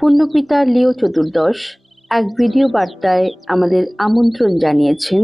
পুণ্যপিতা লিও চতুর্দশ এক ভিডিও বার্তায় আমাদের আমন্ত্রণ জানিয়েছেন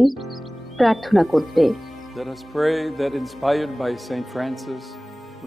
প্রার্থনা করতে।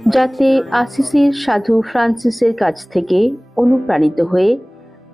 যাতে আসিসির সাধু ফ্রান্সিসের কাছ থেকে অনুপ্রাণিত হয়ে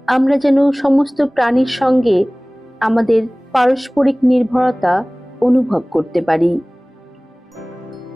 আমরা যেন সমস্ত প্রাণীর সঙ্গে আমাদের পারস্পরিক নির্ভরতা অনুভব করতে পারি।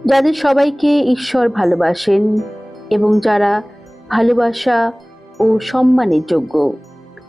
যাদের সবাইকে ঈশ্বর ভালোবাসেন এবং যারা ভালোবাসা ও সম্মানের যোগ্য।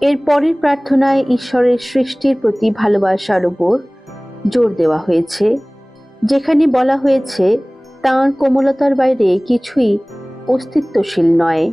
এর পরের প্রার্থনায় ঈশ্বরের সৃষ্টির প্রতি ভালোবাসার উপর জোর দেওয়া হয়েছে। যেখানে বলা হয়েছে, তাঁর কোমলতার বাইরে কিছুই অস্তিত্বশীল নয়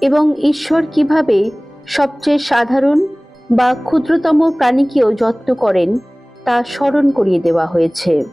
এবং ঈশ্বর কীভাবে সবচেয়ে সাধারণ বা ক্ষুদ্রতম প্রাণীকেও যত্ন করেন তা স্মরণ করিয়ে দেওয়া হয়েছে।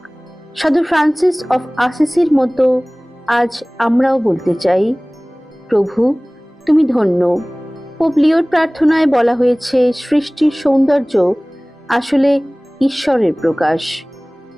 সাধু ফ্রান্সিস অফ আসিসির মতো আজ আমরাও বলতে চাই, প্রভু তুমি ধন্য। পোপ প্রার্থনায় বলা হয়েছে, সৃষ্টির সৌন্দর্য আসলে ঈশ্বরের প্রকাশ,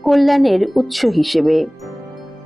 কল্যাণের উৎস হিসেবে।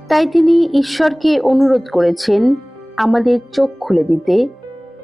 তাই তিনি ঈশ্বরকে অনুরোধ করেছেন আমাদের চোখ খুলে দিতে,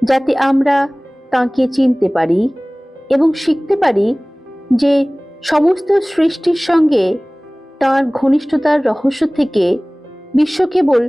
যাতে আমরা তাঁকে চিনতে পারি এবং শিখতে পারি যে সমস্ত সৃষ্টির সঙ্গে তাঁর ঘনিষ্ঠতার রহস্য থেকে বিশ্ব কেবল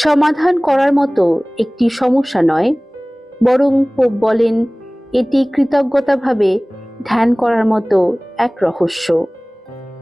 সমাধান করার মতো একটি সমস্যা নয়, বরং পোপ বলেন, এটি কৃতজ্ঞতাভাবে ধ্যান করার মতো এক রহস্য।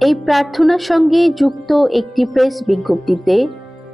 এই প্রার্থনার সঙ্গে যুক্ত একটি প্রেস বিজ্ঞপ্তিতে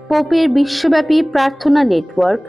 পোপের বিশ্বব্যাপী প্রার্থনা নেটওয়ার্ক,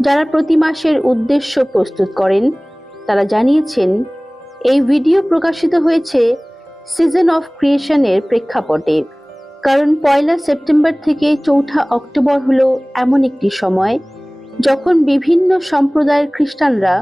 যারা প্রতি মাসের উদ্দেশ্য প্রস্তুত করেন, তারা জানিয়েছেন, এই ভিডিও প্রকাশিত হয়েছে সিজন অফ ক্রিয়েশনের প্রেক্ষাপটে। কারণ পয়লা সেপ্টেম্বর থেকে চৌঠা অক্টোবর হলো এমন একটি সময়, যখন বিভিন্ন সম্প্রদায়ের খ্রিস্টানরা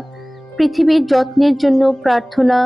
পৃথিবীর যত্নের জন্য প্রার্থনা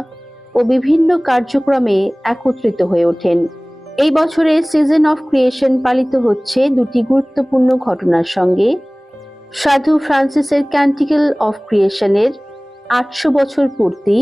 ও বিভিন্ন কার্যক্রমে একত্রিত হয়ে ওঠেন। এই বছরে সিজন অফ ক্রিয়েশন পালিত হচ্ছে দুটি গুরুত্বপূর্ণ ঘটনার সঙ্গে। সাধু ফ্রান্সিসের ক্যান্টিকেল অফ ক্রিয়েশনের আটশো বছর পূর্তি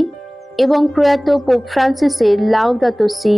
এবং প্রয়াত পোপ ফ্রান্সিসের লাউদাতোসি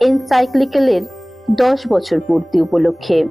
এনসাইক্লিক্যালের দশ বছর পূর্তি উপলক্ষে।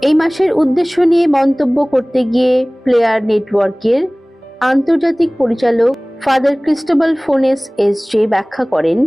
এই মাসের উদ্দেশ্য নিয়ে মন্তব্য করতে গিয়ে প্লেয়ার নেটওয়ার্কের আন্তর্জাতিক পরিচালক father Cristobal Fones S J ব্যাখ্যা করেন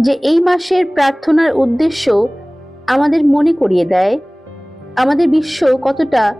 যে, এই মাসের প্রার্থনার উদ্দেশ্য আমাদের মনে করিয়ে দেয় আমাদের বিশ্ব কতটা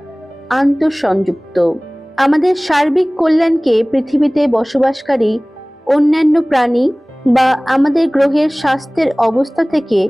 আন্তঃসংযুক্ত। আমাদের সার্বিক কল্যাণকে পৃথিবীতে বসবাসকারী অন্যান্য প্রাণী বা আমাদের গ্রহের স্বাস্থ্যের অবস্থা থেকে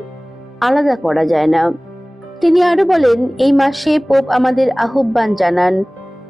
আলাদা করা যায় না। তিনি আরও বলেন, এই মাসে পোপ আমাদের আহ্বান জানান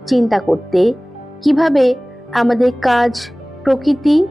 চিন্তা করতে, কীভাবে আমাদের কাজ, প্রকৃতি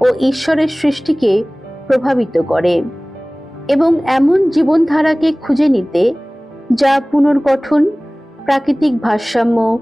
ও ঈশ্বরের সৃষ্টিকে প্রভাবিত করে এবং এমন জীবনধারাকে খুঁজে নিতে, যা পুনর্গঠন, প্রাকৃতিক ভারসাম্য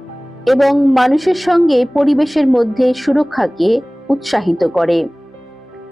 এবং মানুষের সঙ্গে পরিবেশের মধ্যে সুরক্ষাকে উৎসাহিত করে।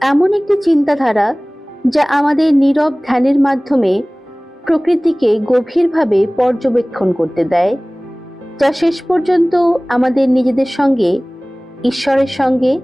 এমন একটি চিন্তাধারা যা আমাদের নীরব ধ্যানের মাধ্যমে প্রকৃতিকে গভীরভাবে পর্যবেক্ষণ করতে দেয়, যা শেষ পর্যন্ত আমাদের নিজেদের সঙ্গে, ঈশ্বরের সঙ্গে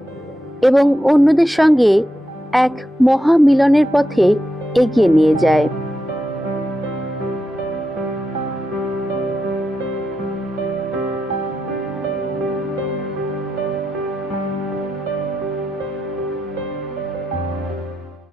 এবং অন্যদের সঙ্গে এক মহামিলনের পথে এগিয়ে নিয়ে যায়।